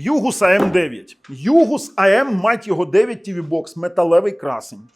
Югус АМ9. Югус АМ, мать його 9 TV Box, металевий красень.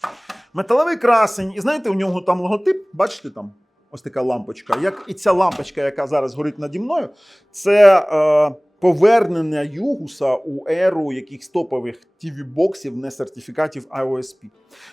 Металевий красень, і знаєте, у нього там логотип, бачите там? Ось така лампочка. Як і ця лампочка, яка зараз горить наді мною, це е, повернення Югуса у еру якихось топових TV-боксів, не сертифікатів IOSP.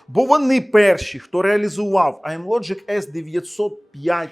Бо вони перші, хто реалізував AMLogic S905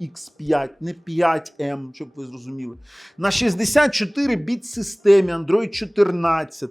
X5, не 5M, щоб ви зрозуміли, на 64 біт системі Android 14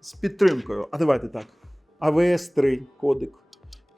з підтримкою. А давайте так. avs 3 кодек,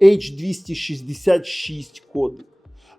H266 кодек,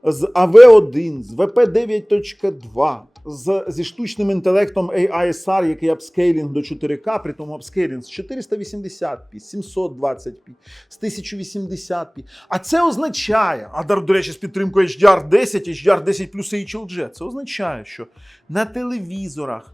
з AV1, з VP9.2, з, зі штучним інтелектом AISR, який апскейлінг до 4К, при тому апскейлінг з 480p, 720p, з 1080p. А це означає, а до речі, з підтримкою HDR10, HDR10 плюс HLG, це означає, що на телевізорах.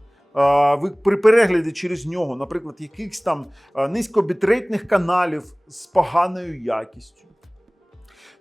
Ви при перегляді через нього, наприклад, якихось там низькобітрейтних каналів з поганою якістю.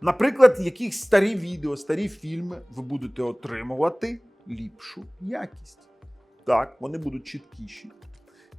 Наприклад, якісь старі відео, старі фільми, ви будете отримувати ліпшу якість. Так, вони будуть чіткіші.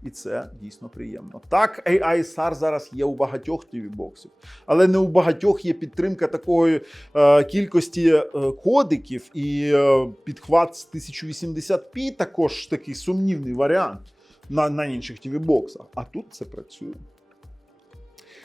І це дійсно приємно. Так, AISR зараз є у багатьох TV-боксів, але не у багатьох є підтримка такої е, кількості е, кодиків і е, підхват з 1080p також такий сумнівний варіант на, на інших TV-боксах. А тут це працює.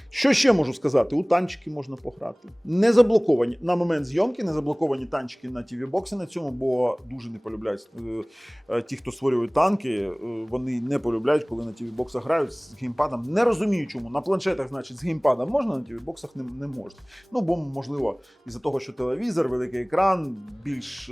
Що ще можу сказати? У танчики можна пограти. Не заблоковані на момент зйомки, не заблоковані танчики на tv боксі на цьому, бо дуже не полюбляють е, е, ті, хто створює танки. е, Вони не полюбляють, коли на tv боксах грають з геймпадом. Не розумію, чому на планшетах, значить, з геймпадом можна, на tv боксах не, не можна. Ну бо можливо, із-за того, що телевізор, великий екран, більш.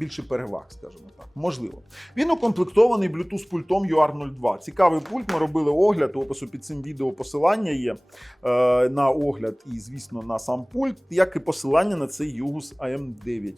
Більше переваг, скажімо так, можливо. Він укомплектований Bluetooth пультом UR02. Цікавий пульт. Ми робили огляд. У опису під цим відео посилання є е, на огляд і, звісно, на сам пульт, як і посилання на цей Yugus AM9.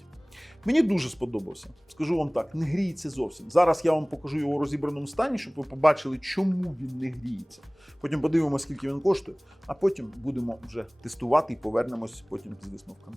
Мені дуже сподобався. Скажу вам так, не гріється зовсім. Зараз я вам покажу його у розібраному стані, щоб ви побачили, чому він не гріється. Потім подивимося, скільки він коштує, а потім будемо вже тестувати і повернемось потім з висновками.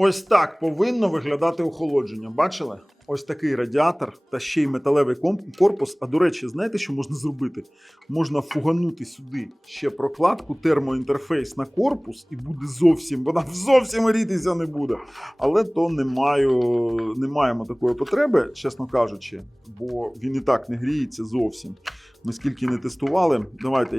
Ось так повинно виглядати охолодження. Бачили? Ось такий радіатор та ще й металевий корпус. А до речі, знаєте, що можна зробити? Можна фуганути сюди ще прокладку, термоінтерфейс на корпус, і буде зовсім, вона зовсім грітися не буде. Але то не, маю, не маємо такої потреби, чесно кажучи, бо він і так не гріється зовсім. Ми скільки не тестували. Давайте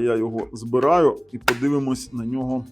я його збираю і подивимось на нього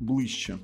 ближче.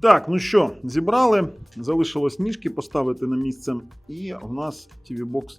Так, ну що, зібрали. Залишилось ніжки поставити на місце, і в нас TV-бокс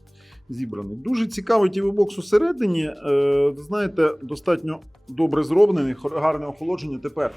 зібраний. Дуже цікавий TV-бокс усередині. Е, знаєте, достатньо добре зроблений, гарне охолодження. Тепер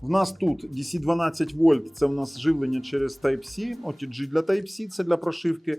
в нас тут DC 12 вольт, це в нас живлення через Type-C, OTG для Type-C, це для прошивки.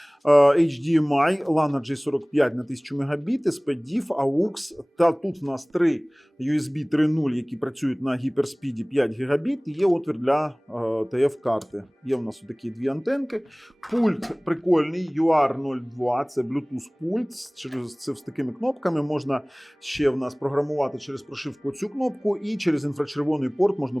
Е, HDMI, LAN G45 на 1000 Мбіт, SPDIF, AUX. Та тут в нас три USB 3.0, які працюють на гіперспіді 5 Гбіт. Є отвір для е, TF-карти. Є в нас такі дві антенки. Пульт прикольний, UR02, це Bluetooth пульт через це з такими кнопками. Можна ще в нас програмувати через прошивку цю кнопку, і через інфрачервоний порт можна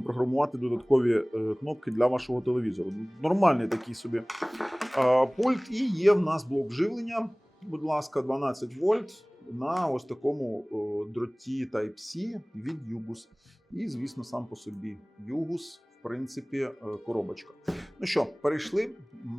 програмувати додаткові е, кнопки для вашого телевізору. Нормальний такий собі е, пульт. І є в нас блок живлення. Будь ласка, 12 вольт на ось такому о, дроті Type-C від Югус. І, звісно, сам по собі Югус, принципі, е, коробочка. Ну що, перейшли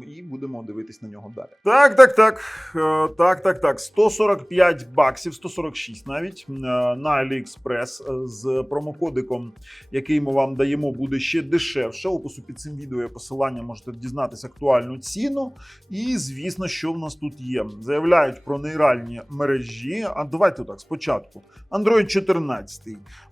і будемо дивитись на нього далі. Так, так, так. Е, Так, так, так. 145 баксів, 146 навіть е, на AliExpress з промокодиком, який ми вам даємо, буде ще дешевше. Опису під цим відео є посилання, можете дізнатися актуальну ціну. І звісно, що в нас тут є. Заявляють про нейральні мережі. А давайте так спочатку. Android 14, е,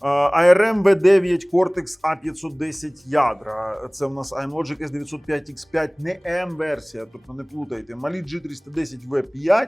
ARM V9 Cortex A510 ядра. Це в нас iMlogic S905X5, не M-версія, тобто не плутайте. Малі G310V5,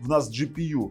в нас GPU. Е,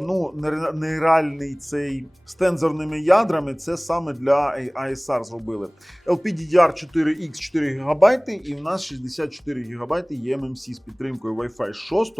ну, нере- нереальний цей з тензорними ядрами, це саме для ASR зробили. LPDDR4X 4 ГБ, і в нас 64 ГБ є MMC з підтримкою Wi-Fi 6.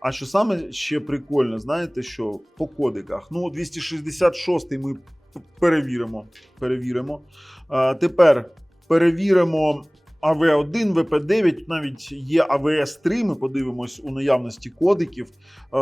А що саме ще прикольно, знаєте, що по кодиках? Ну, 266 ми перевіримо. перевіримо. Тепер перевіримо AV1, VP9, навіть є AVS3, ми подивимось у наявності кодиків.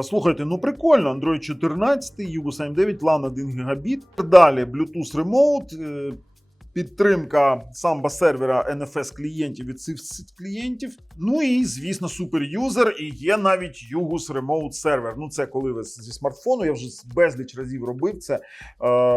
Слухайте, ну прикольно, Android 14, UBUS AM9, LAN 1 Гігабіт. Далі Bluetooth Remote, е, підтримка самбо сервера NFS клієнтів від цих клієнтів. Ну і звісно, суперюзер, і є навіть Yugus Remote сервер. Ну, це коли ви зі смартфону. Я вже безліч разів робив це. Е,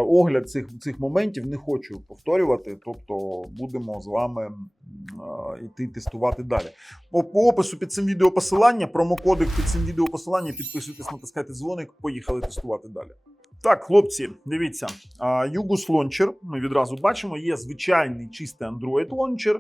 огляд цих, цих моментів не хочу повторювати. Тобто будемо з вами е, йти тестувати далі. По, по опису під цим відео посилання, промокодик під цим відео посилання. Підписуйтесь, натискайте дзвоник. Поїхали тестувати далі. Так, хлопці, дивіться, югус лончер. Ми відразу бачимо, є звичайний чистий Android Launcher.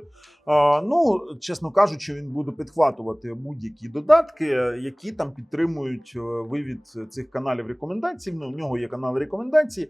Ну, чесно кажучи, він буде підхватувати будь-які додатки, які там підтримують е, вивід цих каналів рекомендацій. Ну, в нього є канали рекомендацій.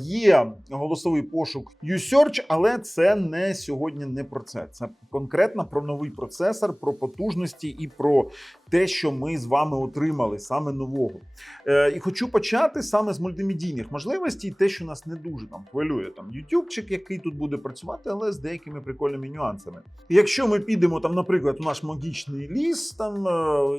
Є голосовий пошук USearch, але це не сьогодні не про це. Це конкретно про новий процесор, про потужності і про те, що ми з вами отримали саме нового. Е, і хочу почати саме з мультимедійних можливостей, те, що нас не дуже там хвилює. Там ютубчик, який тут буде працювати, але з деякими прикольними нюансами. Якщо ми підемо там, наприклад, у наш магічний ліс, там е,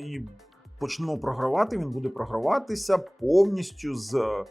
і почнемо програвати, він буде програватися повністю з.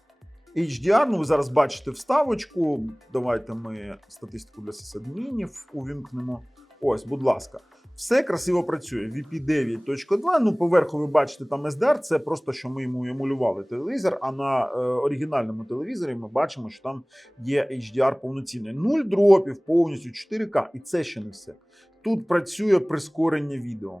HDR, ну ви зараз бачите вставочку. Давайте ми статистику для сисадмінів увімкнемо. Ось, будь ласка. Все красиво працює. VP 9.2. Ну, поверху ви бачите там SDR, це просто що ми йому емулювали телевізор. А на е, оригінальному телевізорі ми бачимо, що там є HDR повноцінний. Нуль дропів, повністю 4К. І це ще не все. Тут працює прискорення відео.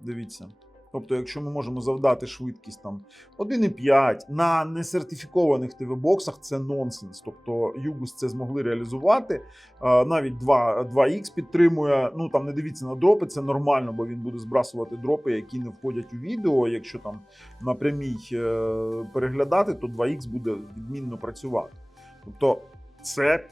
Дивіться. Тобто, якщо ми можемо завдати швидкість там 1,5 на несертифікованих ТВ-боксах, це нонсенс. Тобто Югус це змогли реалізувати. Навіть 2, 2X підтримує. Ну там не дивіться на дропи, це нормально, бо він буде збрасувати дропи, які не входять у відео. Якщо там на прямій е, переглядати, то 2X буде відмінно працювати. Тобто. Це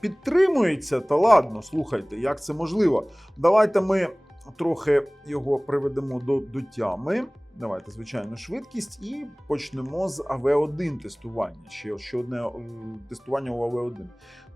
підтримується, та ладно, слухайте, як це можливо. Давайте ми трохи його приведемо до, до тями. Давайте, звичайно, швидкість і почнемо з AV1 тестування. Ще, ще одне тестування у AV1.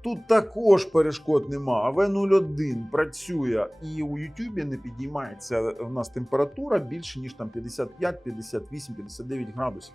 Тут також перешкод нема. AV01 працює і у YouTube не підіймається в нас температура більше, ніж там 55, 58, 59 градусів.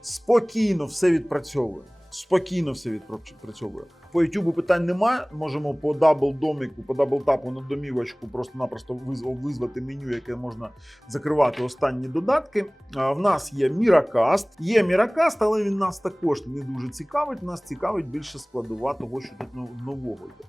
Спокійно все відпрацьовує. Спокійно все відпрацьовує. По YouTube питань немає. Можемо по дабл доміку, по дабл тапу на домівочку просто-напросто визвати меню, яке можна закривати останні додатки. В нас є Miracast. Є Miracast, але він нас також не дуже цікавить. Нас цікавить більше складова того, що тут нового йде.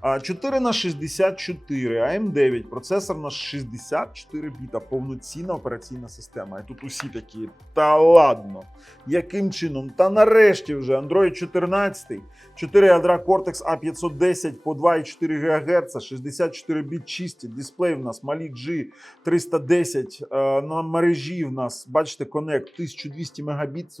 4 на 64, AM9, процесор на 64 біта, повноцінна операційна система. І тут усі такі, та ладно, яким чином? Та нарешті вже Android 14, 4 ядра Cortex A510 по 2,4 ГГц, 64 біт чисті, дисплей в нас Mali G 310, е, на мережі в нас, бачите, Connect 1200 Мбіт,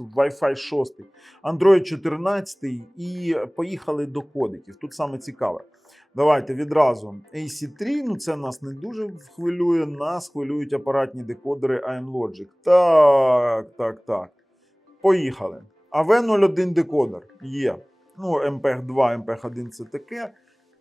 Wi-Fi 6, Android 14 і поїхали до кодиків. Тут саме цікаве. Давайте відразу. AC3, ну це нас не дуже хвилює, нас хвилюють апаратні декодери iMlogic. Так, так, так. Поїхали. AV01 декодер є. Ну, MPEG 2, MPEG 1 це таке.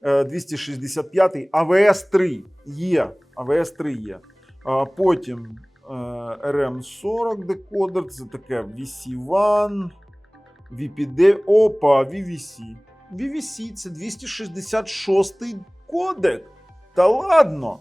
Е, 265 AVS 3 є. AVS 3 є. Потім е, RM40 декодер, це таке VC1, VPD, опа, VVC. VVC це 266-й кодек. Та ладно.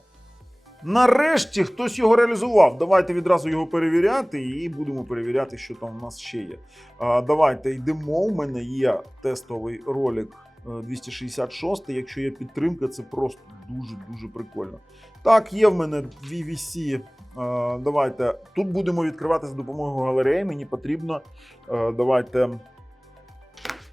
Нарешті хтось його реалізував. Давайте відразу його перевіряти і будемо перевіряти, що там у нас ще є. А, давайте йдемо. У мене є тестовий ролик е, 266. Якщо є підтримка, це просто дуже-дуже прикольно. Так, є в мене VVC. Е, Давайте тут будемо відкривати за допомогою галереї. Мені потрібно. е, Давайте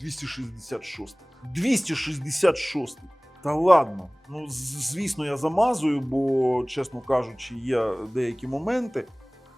266. 266. Та ладно. Ну, звісно, я замазую, бо, чесно кажучи, є деякі моменти.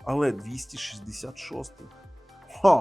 Але 266. Ха.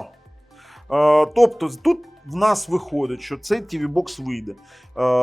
Е, тобто, тут в нас виходить, що цей TV Box вийде. Е,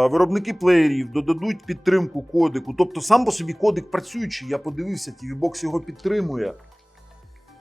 виробники плеєрів додадуть підтримку кодику. Тобто, сам по собі кодик працюючий. Я подивився, TV Box його підтримує.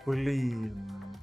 Блін,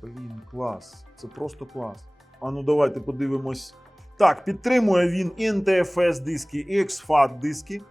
блін, клас. Це просто клас. А ну давайте подивимось. Так, підтримує він і NTFS диски, і XFAT диски.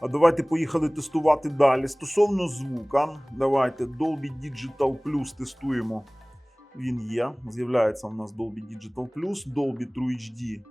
А давайте поїхали тестувати далі. Стосовно звука, давайте Dolby Digital Plus тестуємо. Він є. З'являється у нас Dolby Digital Plus, Dolby True HD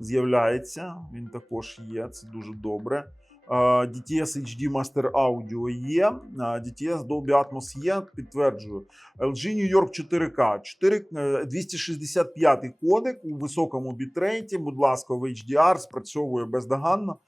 з'являється. Він також є. Це дуже добре. DTS HD Master Audio є. DTS Dolby Atmos є. Підтверджую. LG New York 4K, 4, е, 265 кодек у високому бітрейті. Будь ласка, в HDR спрацьовує бездоганно.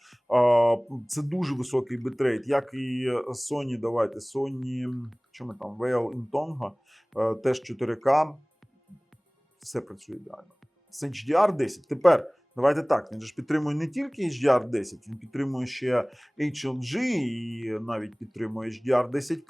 Це дуже високий бітрейт, як і Sony. Давайте Sony, що ми там? VL Intonga, е, теж 4К. Все працює ідеально. З HDR 10. Тепер давайте так. Він ж підтримує не тільки HDR 10, він підтримує ще HLG і навіть підтримує HDR 10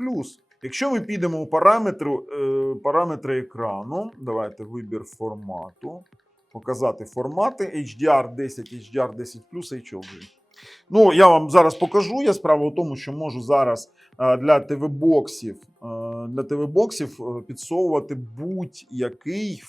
Якщо ми підемо у параметри, е, параметри екрану, давайте вибір формату, показати формати HDR 10, HDR 10 HLG. Ну, я вам зараз покажу. Я справа в тому, що можу зараз е, для ТВ-боксів е, для ТВ-боксів е, підсовувати будь-який,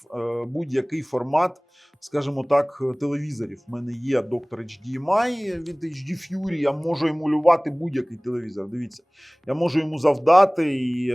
будь-який формат, скажімо так, телевізорів. У мене є доктор HDMI від HD Fury, я можу емулювати будь-який телевізор. Дивіться, я можу йому завдати і,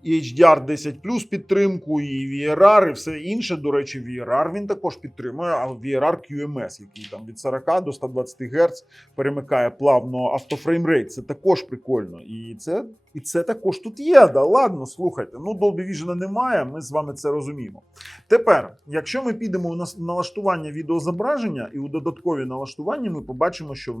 і HDR 10 підтримку, і VRR, і все інше. До речі, VRR він також підтримує, а VRR QMS, який там від 40 до 120 Гц перемикає плавно автофреймрейт. Це також прикольно. І це, і це також тут є. Да ладно, слухайте. Ну, Dolby Vision немає, ми з вами це розуміємо. Тепер, якщо ми підемо у нас налаштування відеозображення і у додаткові налаштування, ми побачимо, що в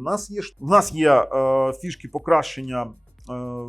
нас є в нас є е, фішки покращення. Е,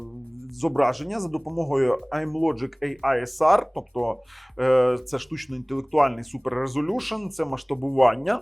Зображення за допомогою iMlogic AISR, тобто е, це штучно-інтелектуальний Resolution, це масштабування,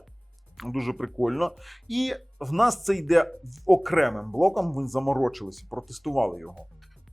дуже прикольно. І в нас це йде окремим блоком. Ми заморочилися, протестували його.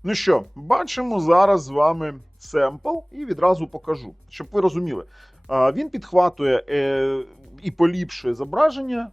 Ну що, бачимо зараз з вами семпл і відразу покажу, щоб ви розуміли. Він підхватує е, і поліпшує зображення.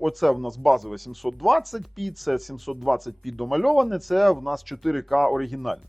Оце в нас базове 720p, це 720p домальоване, це в нас 4К оригінальне.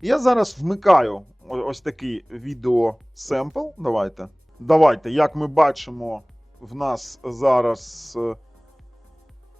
Я зараз вмикаю ось такий відеосемпл. Давайте. Давайте, як ми бачимо, в нас зараз. е,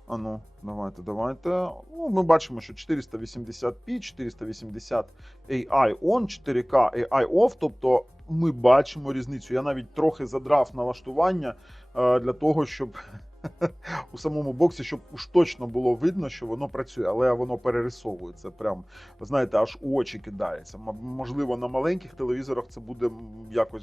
А ну, давайте, давайте. Ну, ми бачимо, що 480p, 480 AI on, 4K AI off. Тобто ми бачимо різницю. Я навіть трохи задрав налаштування е, для того, щоб у самому боксі, щоб уж точно було видно, що воно працює, але воно перерисовується. Прям, ви знаєте, аж у очі кидається. Можливо, на маленьких телевізорах це буде якось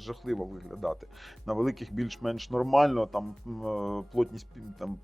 жахливо виглядати. На великих більш-менш нормально, там е, плотність там.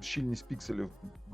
Щільність пікселів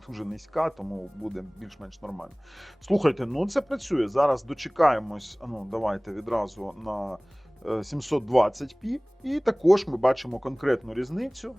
дуже низька, тому буде більш-менш нормально. Слухайте, ну це працює. Зараз дочекаємось. Ну, давайте відразу на е, 720p. І також ми бачимо конкретну різницю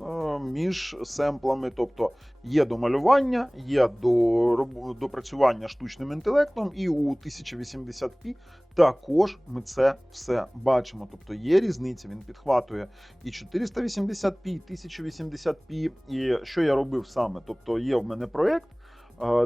е, між семплами. Тобто є домалювання, є до допрацювання штучним інтелектом, і у 1080p також ми це все бачимо. Тобто є різниця, він підхватує і 480p, і 1080p. І що я робив саме? Тобто є в мене проєкт, е,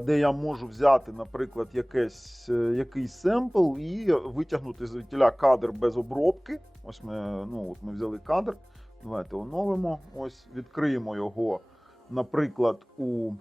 де я можу взяти, наприклад, якесь, е, якийсь семпл і витягнути звідтіля кадр без обробки. Ось ми, ну, от ми взяли кадр. Давайте оновимо. Ось відкриємо його, наприклад, у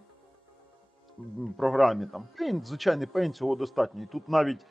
програмі там Paint, звичайний Paint, цього достатньо. І тут навіть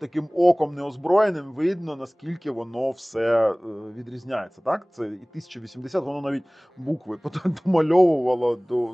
таким оком неозброєним видно, наскільки воно все е, відрізняється. Так? Це і 1080, воно навіть букви домальовувало, до, е,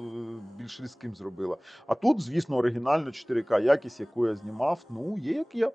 більш різким зробило. А тут, звісно, оригінально 4К якість, яку я знімав, ну, є як є.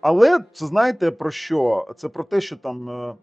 Але це знаєте про що? Це про те, що там. е,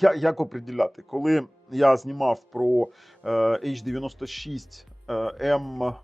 я, як оприділяти? Коли я знімав про е, H96 е, M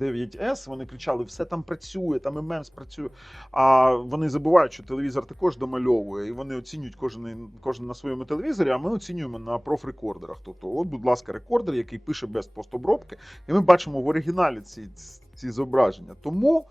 9S, вони кричали: все там працює, там ММС працює. А вони забувають, що телевізор також домальовує, і вони оцінюють кожен, кожен на своєму телевізорі, а ми оцінюємо на профрекордерах. Тобто, от, будь ласка, рекордер, який пише без постобробки, і ми бачимо в оригіналі ці, ці зображення. Тому,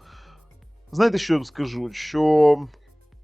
знаєте, що я вам скажу? Що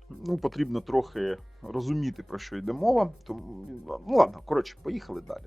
ну, потрібно трохи розуміти, про що йде мова. Тому, ну ладно, коротше, поїхали далі.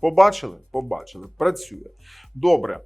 Побачили? Побачили. Працює. Добре.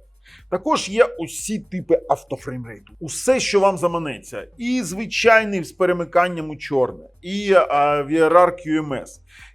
Також є усі типи автофреймрейту. Усе, що вам заманеться. І звичайний з перемиканням у чорне, і а, VRR QMS,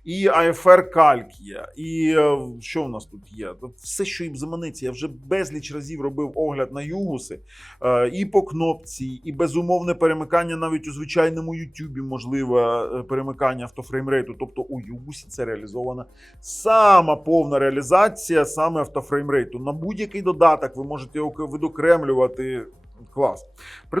і AFR Calc є, і е, що в нас тут є? Все, що їм заманеться. Я вже безліч разів робив огляд на югуси, е, і по кнопці, і безумовне перемикання навіть у звичайному YouTube можливе е, перемикання автофреймрейту. Тобто у югусі це реалізована сама повна реалізація саме автофреймрейту. На будь-який додаток ви можете його видокремлювати. Клас. При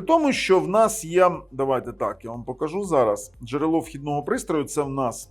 тому, що в нас є, давайте так, я вам покажу зараз. Джерело вхідного пристрою це в нас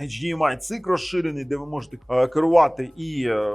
HDMI цик розширений, де ви можете е, керувати і, е,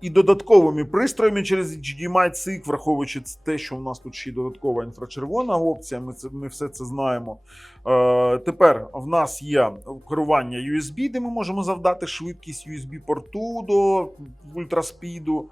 і додатковими пристроями через HDMI цик, враховуючи те, що в нас тут ще й додаткова інфрачервона опція. Ми це ми все це знаємо. Е, тепер в нас є керування USB, де ми можемо завдати швидкість USB-порту до ультраспіду.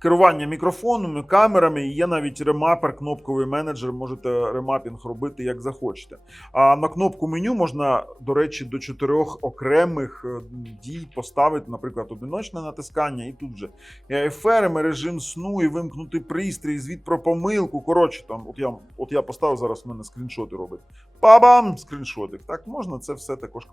Керування мікрофонами, камерами, є навіть ремапер, кнопковий менеджер. Можете ремапінг робити як захочете. А на кнопку меню можна, до речі, до чотирьох окремих е, дій поставити, наприклад, одиночне натискання, і тут же і АФР, режим сну, і вимкнути пристрій, звіт про помилку. Коротше, там, от я, от я поставив зараз, в мене скріншоти робить. Па-бам! Скріншотик. Так, можна це все також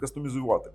кастомізувати.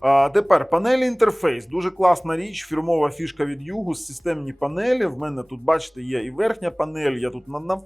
А, тепер панелі інтерфейс. Дуже класна річ, фірмова фішка від Югу, системні панелі. В мене тут, бачите, є і верхня панель, я тут на- на-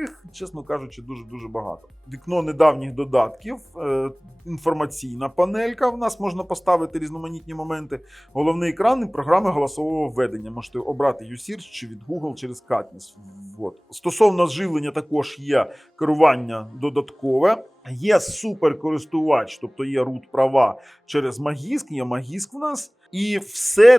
їх, чесно кажучи, дуже-дуже багато. Вікно недавніх додатків, е, інформаційна панелька. В нас можна поставити різноманітні моменти. Головний екран і програми голосового введення. Можете обрати USearch чи від Google через Katniss. Вот. Стосовно живлення, також є керування додаткове. Є суперкористувач, тобто є рут права через Магіск, є Магіск в нас. І все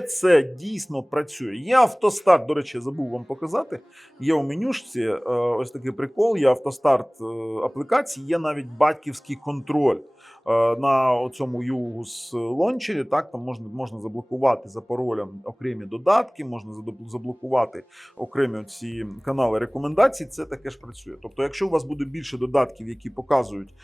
це дійсно працює. Є автостарт, до речі, забув вам показати. Є у менюшці е, ось такий прикол, є автостарт е, аплікації, є навіть батьківський контроль. Е, На цьому Югус лончері так там можна можна заблокувати за паролем окремі додатки, можна заблокувати окремі ці канали рекомендацій. Це таке ж працює. Тобто, якщо у вас буде більше додатків, які показують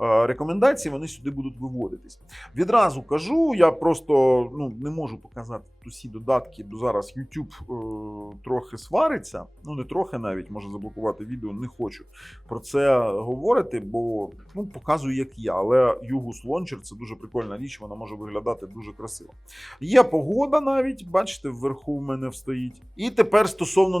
е, рекомендації, вони сюди будуть виводитись. Відразу кажу, я просто ну не можу показати усі додатки, бо зараз YouTube е, трохи свариться. Ну не трохи навіть може заблокувати відео. Не хочу про це говорити, бо ну показую, як я. Але Югус Launcher це дуже прикольна річ, вона може виглядати дуже красиво. Є погода навіть, бачите, вверху в мене стоїть. І тепер стосовно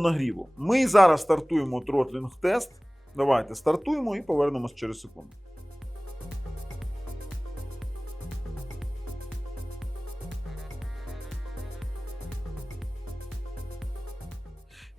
нагріву. Ми зараз стартуємо тротлінг тест. Давайте стартуємо і повернемось через секунду.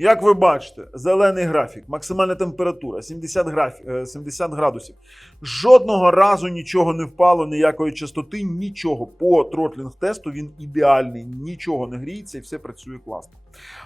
Як ви бачите, зелений графік, максимальна температура 70, графі... е, 70 градусів. Жодного разу нічого не впало, ніякої частоти, нічого. По тротлінг тесту він ідеальний, нічого не гріється і все працює класно.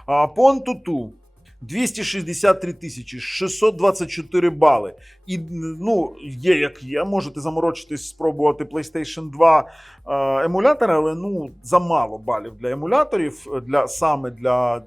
А по Antutu 263 тисячі, 624 бали. І ну, є як є. Можете заморочитись, спробувати PlayStation 2 е, емулятор, але ну замало балів для емуляторів, е, для саме для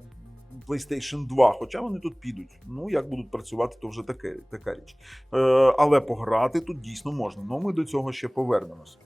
PlayStation 2, хоча вони тут підуть. Ну, як будуть працювати, то вже таке, така річ. Е, але пограти тут дійсно можна. Ну, ми до цього ще повернемося.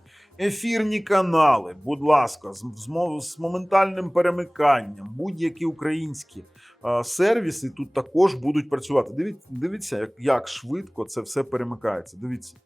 Ефірні канали, будь ласка, з, з, з моментальним перемиканням, будь-які українські е, сервіси тут також будуть працювати. Дивіться, як, як швидко це все перемикається. Дивіться.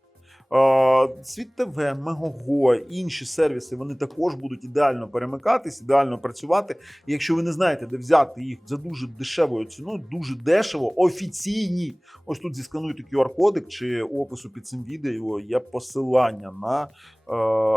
Світ ТВ, Мегого, інші сервіси вони також будуть ідеально перемикатись, ідеально працювати. І якщо ви не знаєте, де взяти їх за дуже дешевою ціною, дуже дешево, офіційні. Ось тут зіскануйте QR-кодик чи опису під цим відео є посилання на е,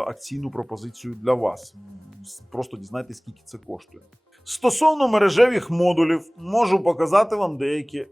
акційну пропозицію для вас. Просто дізнайтесь, скільки це коштує. Стосовно мережевих модулів, можу показати вам деякі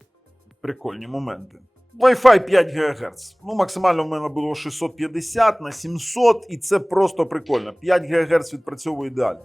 прикольні моменти. Wi-Fi 5 ГГц. Ну, максимально в мене було 650 на 700, і це просто прикольно. 5 ГГц відпрацьовує ідеально.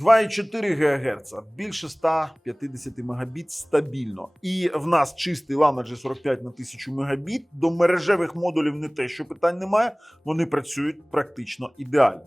2,4 ГГц, більше 150 Мбіт стабільно. І в нас чистий LAN G45 на 1000 Мбіт. До мережевих модулів не те, що питань немає. Вони працюють практично ідеально.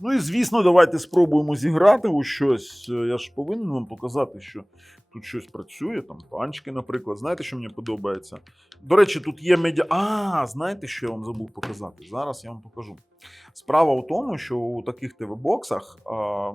Ну і звісно, давайте спробуємо зіграти у щось. Е, Я ж повинен вам показати, що тут щось працює, там панчики, наприклад. Знаєте, що мені подобається? До речі, тут є медіа. А, знаєте, що я вам забув показати? Зараз я вам покажу. Справа у тому, що у таких ТВ-боксах,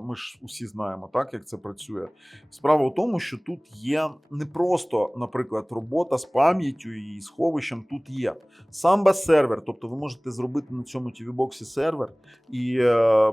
ми ж усі знаємо, так, як це працює. Справа у тому, що тут є не просто, наприклад, робота з пам'яттю і сховищем. Тут є самба сервер, тобто ви можете зробити на цьому TV-боксі сервер і е,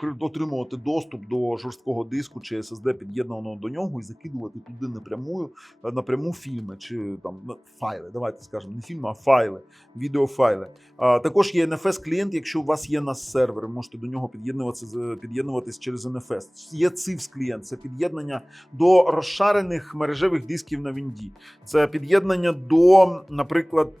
отримувати доступ до жорсткого диску чи SSD, під'єднаного до нього, і закидувати туди напряму, е, напряму фільми чи там файли. Давайте скажемо, не фільми, а файли, відеофайли. Також є NFS клієнт. Якщо у вас є NAS сервер, ви можете до нього під'єднуватися під'єднуватись через NFS. Є CIFS клієнт, це під'єднання до розшарених мережевих дисків на Вінді. Це під'єднання до, наприклад,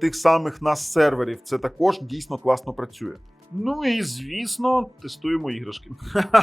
тих самих NAS серверів. Це також дійсно класно працює. Ну і звісно, тестуємо іграшки.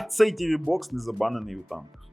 Цей TV бокс не забанений у танках.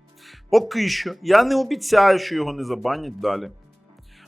Поки що я не обіцяю, що його не забанять далі.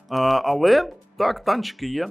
А, але так, танчики є.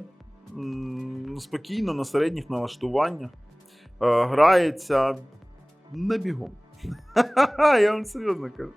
Спокійно на середніх налаштуваннях. Е, Грається не бігом. Я вам серйозно кажу.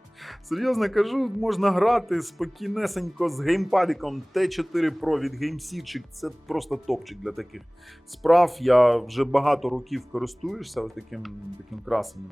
Серйозно кажу, можна грати спокійнесенько з геймпадиком T4 Pro від GameSearch. Це просто топчик для таких справ. Я вже багато років користуюся ось таким, таким красенням.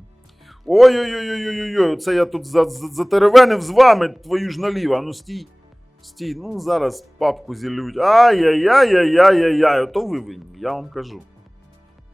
Ой-ой-ой-ой-ой-ой, це я тут за- за- затеревенив з вами, твою ж наліво. Ну стій. Стій, ну зараз папку зілють. Ай-яй-яй-яй-яй-яй. Ото ви винні, я вам кажу.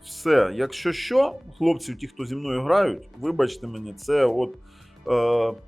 Все, якщо що, хлопці, ті, хто зі мною грають, вибачте мені, це от е,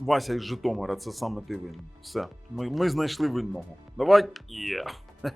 Вася із Житомира, це саме ти винен. Все, ми, ми знайшли винного. Давай. Є.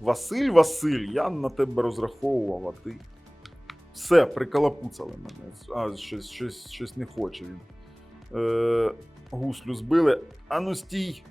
Василь, Василь, я на тебе розраховував, а ти. Все, прикалапуцали мене. А, щось, щось, щось не хоче він. Е, гуслю збили. А ну стій.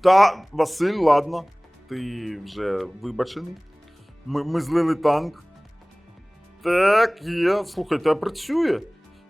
Та, Василь, ладно. Ти вже вибачений. Ми, ми злили танк. Так, є. Слухайте, а працює?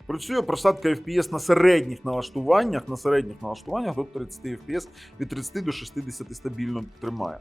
Працює просадка FPS на середніх налаштуваннях. На середніх налаштуваннях до 30 FPS від 30 до 60 стабільно тримає.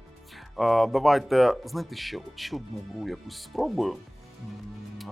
А, давайте, знаєте, ще, ще одну гру якусь спробую.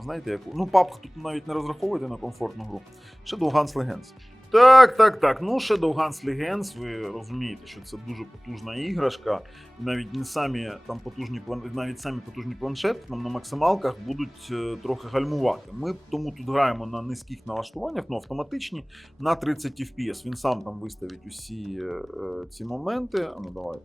Знаєте, яку? Ну, пап тут навіть не розраховуйте на комфортну гру. Shadow Guns Legends. Так, так, так. Ну, Shadow Guns Legends, ви розумієте, що це дуже потужна іграшка. І навіть не самі там потужні навіть самі потужні планшети там на максималках будуть е, трохи гальмувати. Ми тому тут граємо на низьких налаштуваннях, ну автоматичні, на 30 FPS. Він сам там виставить усі е, е, ці моменти. А ну давай.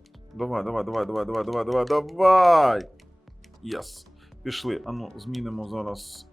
Давай, давай, давай, давай, давай, давай, давай, давай. Єс. Пішли. Ану, змінимо зараз.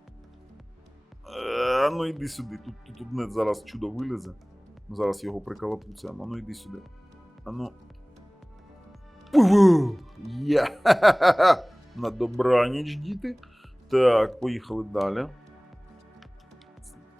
Е, Ану, йди сюди. Тут, тут одне зараз чудо вилізе. Ми зараз його прикалапуцяємо. Ану, йди сюди. Ану. Пу! Є! На добраніч, діти. Так, поїхали далі.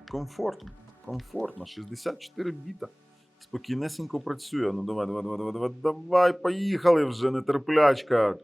Комфортно. Комфортно. 64 біта. Спокійнесенько працює. Ну давай, давай, давай, давай, давай, поїхали вже, нетерплячка.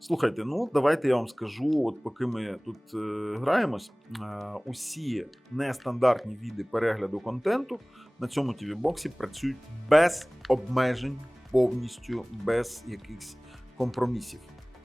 Слухайте, ну давайте я вам скажу, от поки ми тут е, граємось, е, усі нестандартні віди перегляду контенту на цьому tv боксі працюють без обмежень, повністю без якихось компромісів.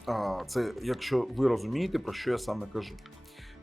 А, це якщо ви розумієте, про що я саме кажу.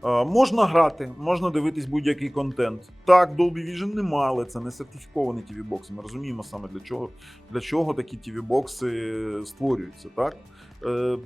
Е, Можна грати, можна дивитись будь-який контент. Так, Dolby Vision нема, але це не сертифіковані tv бокси Ми розуміємо саме для чого, для чого такі tv бокси створюються. Так? Е,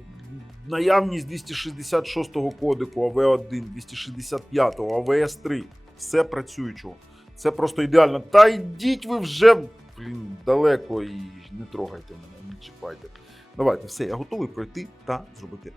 наявність 266-го кодеку АВ1, 265-го, АВС3, все працюючого. Це просто ідеально. Та йдіть ви вже блін, далеко і не трогайте мене, не чіпайте. Давайте, все, я готовий пройти та зробити.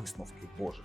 Висновки, Боже.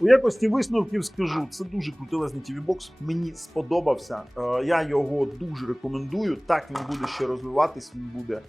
У якості висновків скажу, це дуже крутилезний tv бокс Мені сподобався. Е, Я його дуже рекомендую. Так він буде ще розвиватись, він буде е,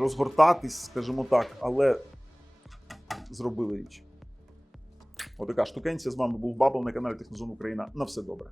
розгортатись, скажімо так, але зробили річ. Отака штукенція. З вами був Бабл на каналі Технозон Україна. На все добре.